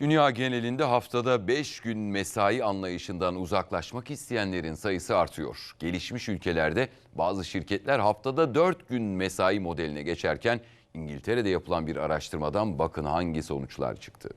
Dünya genelinde haftada 5 gün mesai anlayışından uzaklaşmak isteyenlerin sayısı artıyor. Gelişmiş ülkelerde bazı şirketler haftada 4 gün mesai modeline geçerken İngiltere'de yapılan bir araştırmadan bakın hangi sonuçlar çıktı.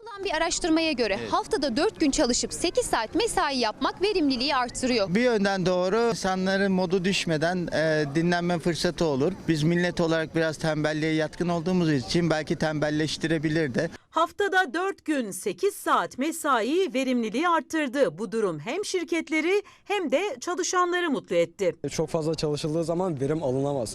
Yapılan bir araştırmaya göre haftada 4 gün çalışıp 8 saat mesai yapmak verimliliği artırıyor. Bir yönden doğru insanların modu düşmeden e, dinlenme fırsatı olur. Biz millet olarak biraz tembelliğe yatkın olduğumuz için belki tembelleştirebilir de. Haftada 4 gün 8 saat mesai verimliliği arttırdı. Bu durum hem şirketleri hem de çalışanları mutlu etti. Çok fazla çalışıldığı zaman verim alınamaz.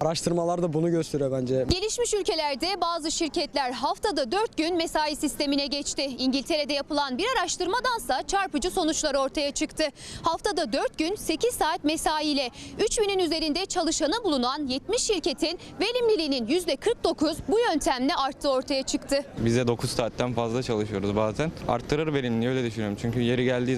Araştırmalar da bunu gösteriyor bence. Gelişmiş ülkelerde bazı şirketler haftada 4 gün mesai sistemine geçti. İngiltere'de yapılan bir araştırmadansa çarpıcı sonuçlar ortaya çıktı. Haftada 4 gün 8 saat mesai ile 3000'in üzerinde çalışanı bulunan 70 şirketin verimliliğinin %49 bu yöntemle arttığı ortaya çıktı. Bize 9 saatten fazla çalışıyoruz bazen. Arttırır verimliliği öyle düşünüyorum. Çünkü yeri geldiği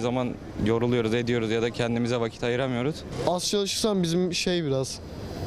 zaman yoruluyoruz, ediyoruz ya da kendimize vakit ayıramıyoruz. Az çalışırsan bizim şey biraz.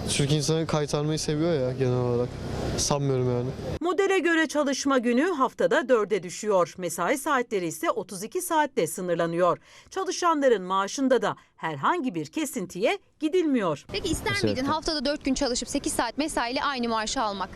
Türk insanı kaytarmayı seviyor ya genel olarak. Sanmıyorum yani. Modele göre çalışma günü haftada 4'e düşüyor. Mesai saatleri ise 32 saatte sınırlanıyor. Çalışanların maaşında da herhangi bir kesintiye gidilmiyor. Peki ister miydin haftada 4 gün çalışıp 8 saat mesai ile aynı maaşı almak?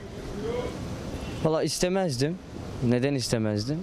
Valla istemezdim. Neden istemezdim?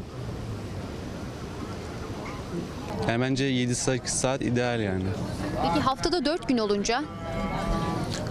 Yani bence 7-8 saat ideal yani. Peki haftada 4 gün olunca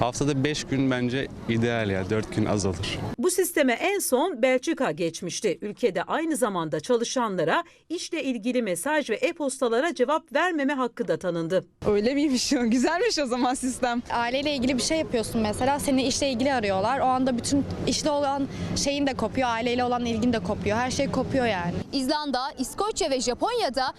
Haftada 5 gün bence ideal ya. 4 gün az olur. Bu sisteme en son Belçika geçmişti. Ülkede aynı zamanda çalışanlara işle ilgili mesaj ve e-postalara cevap vermeme hakkı da tanındı. Öyle miymiş? Güzelmiş o zaman sistem. Aileyle ilgili bir şey yapıyorsun mesela seni işle ilgili arıyorlar. O anda bütün işle olan şeyin de kopuyor, aileyle olan ilgin de kopuyor. Her şey kopuyor yani. İzlanda, İskoçya ve Japonya'da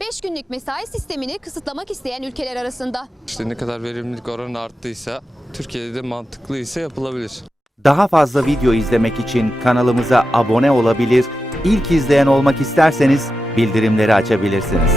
5 günlük mesai sistemini kısıtlamak isteyen ülkeler arasında. İşte ne kadar verimlilik oranı arttıysa, Türkiye'de de mantıklıysa yapılabilir. Daha fazla video izlemek için kanalımıza abone olabilir, ilk izleyen olmak isterseniz bildirimleri açabilirsiniz.